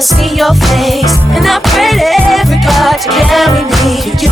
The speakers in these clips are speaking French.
Still see your face, and I pray to every God to carry me. To you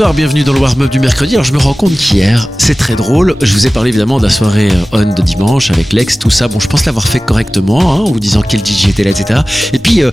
Bonsoir, bienvenue dans le warm-up du mercredi. Alors je me rends compte qu'hier, c'est très drôle. Je vous ai parlé évidemment de la soirée euh, on de dimanche avec Lex, tout ça. Bon, je pense l'avoir fait correctement, hein, en vous disant quel DJ était là, etc. Et puis, euh,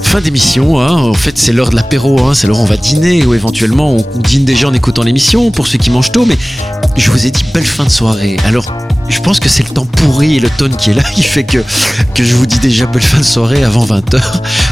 fin d'émission, hein, en fait c'est l'heure de l'apéro, hein, c'est l'heure où on va dîner, ou éventuellement on, dîne déjà en écoutant l'émission, pour ceux qui mangent tôt, mais je vous ai dit belle fin de soirée. Alors je pense que c'est le temps pourri et le tone qui est là qui fait que, je vous dis déjà belle fin de soirée avant 20h.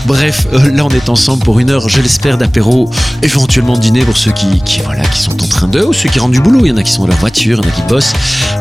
Bref, euh, là on est ensemble pour une heure, je l'espère, d'apéro, éventuellement dîner pour ceux qui, qui, voilà, qui sont en train de, ou ceux qui rentrent du boulot. Il y en a qui sont dans leur voiture, il y en a qui bossent.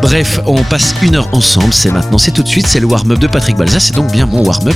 Bref, on passe une heure ensemble, c'est maintenant, c'est tout de suite, c'est le warm-up de Patrick Balza, c'est donc bien mon warm-up.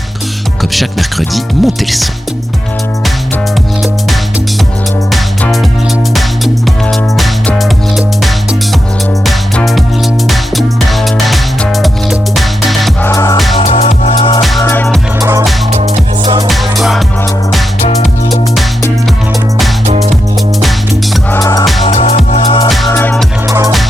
Comme chaque mercredi, montez le son.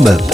Dans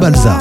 Balza.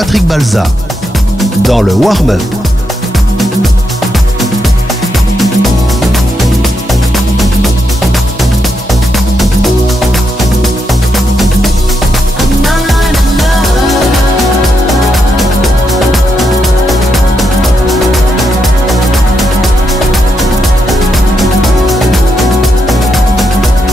Patrick Balza. Dans le warm-up.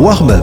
Dans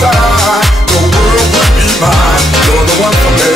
the world would be mine. You're the one for me.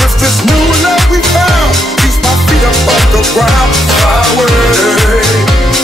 With this new love we found, keeps my feet up off the ground.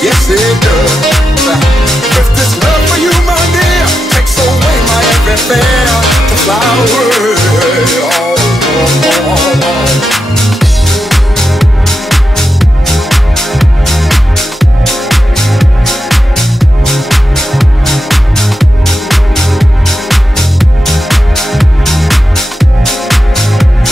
Yes it does. This love for you, my dear, takes away my every fear, the away.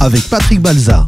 Avec Patrick Balza.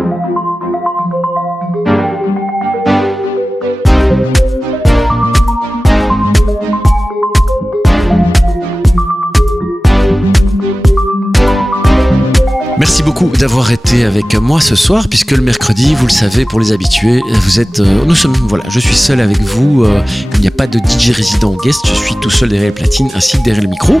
Moi ce soir, puisque le mercredi, vous le savez, pour les habitués, vous êtes, euh, nous sommes, voilà, je suis seul avec vous. euh, il n'y a pas de DJ résident guest, je suis tout seul derrière les platines ainsi que derrière le micro.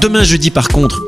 Demain jeudi, par contre,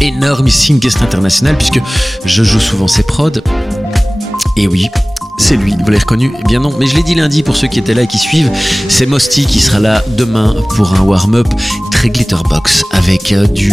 énormissime guest international, puisque je joue souvent ses prods. Et oui. C'est lui, vous l'avez reconnu Eh bien non, mais je l'ai dit lundi pour ceux qui étaient là et qui suivent. C'est Mosty qui sera là demain pour un warm-up très glitterbox avec euh, du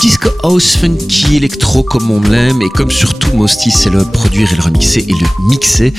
disco house funky électro comme on l'aime et comme surtout Mosty c'est le produire et le remixer et le mixer.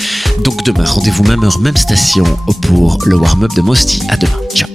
Donc demain, rendez-vous même heure, même station pour le warm-up de Mosty. À demain. Ciao.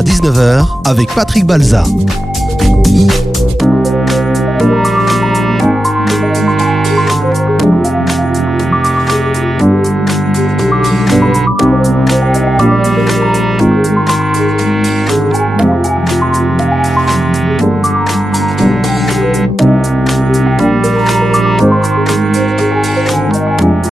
À 19h avec Patrick Balza.